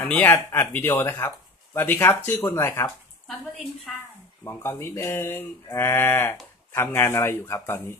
อันนี้อัดอัดวิดีโอนะครับสวัสดีครับ ชื่อคุณอะไรครับ นัทวรินทร์ค่ะ มองกล้องนิดนึงอ่าทำงานอะไรอยู่ครับตอนนี้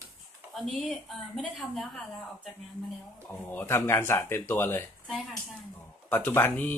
ตอนนี้เอ่อไม่ได้ทำแล้วค่ะลาออกจากงานมาแล้วอ๋อทำงานสารเต็มตัวเลยใช่ค่ะใช่อ๋อปัจจุบันนี่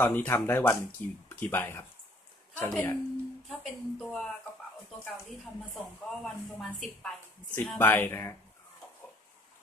ตอนนี้ทำได้วันกี่กี่ใบครับ ถ้าเป็นเฉลี่ยถ้าเป็นตัวกระเป๋าตัวเก่าที่ทำมาส่งก็วันประมาณสิบใบถึงสิบ15ใบนะฮะ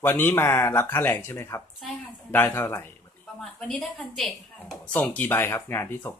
วันนี้มารับค่าแรงใช่ไหมครับ ใช่ค่ะใช่ได้เท่าไหร่วันนี้ ประมาณ วันนี้ได้พันเจ็ดค่ะอ๋อส่งกี่ใบครับ งานที่ส่ง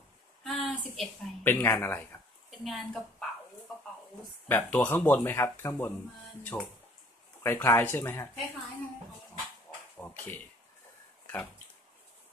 ห้าสิบเอ็ดใบเป็นงานอะไรครับ เป็นงานกระเป๋ากระเป๋า แบบตัวข้างบนไหมครับ ข้างบนประมาณโชว์คล้ายๆ ใช่ไหมฮะคล้ายๆค่ะคล้ายโอเคครับ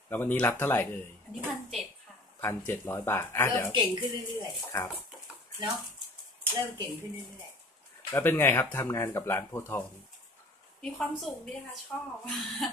แล้ววันนี้รับเท่าไหร่เอ่ยๆอันนี้พันเจ็ดค่ะพันเจ็ดร้อยบาทอะเดี๋เริ่ยวมเก่งขึ้นเรื่อยครับๆเนาะเริ่มเก่งขึ้นเรื่อยแล้วเป็นไงครับทำงานกับร้านโพธิ์ทอง มีความสุขดีค่ะชอบ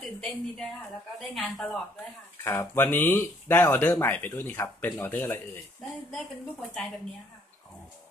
ตื่นเต้นดีด้วยค่ะ แล้วก็ได้งานตลอดด้วยค่ะ ครับ วันนี้ได้ออเดอร์ใหม่ไปด้วยนี่ครับ เป็นออเดอร์อะไรเอ่ย ได้ได้เป็นรูปหัวใจแบบนี้ค่ะ อ๋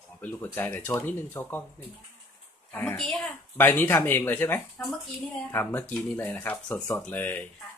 อ เป็นรูปหัวใจแต่โชว์นิดนึงโชว์กล้องนิดนึงทำเมื่อกี้ค่ะ ใบนี้ทำเองเลยใช่ไหมทำเมื่อกี้นี่เลยค่ะทำเมื่อกี้นี่เลยนะครับ สดๆเลยค่ะ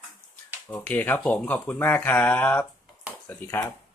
โอเคครับผมขอบคุณมากครับ สวัสดีครับ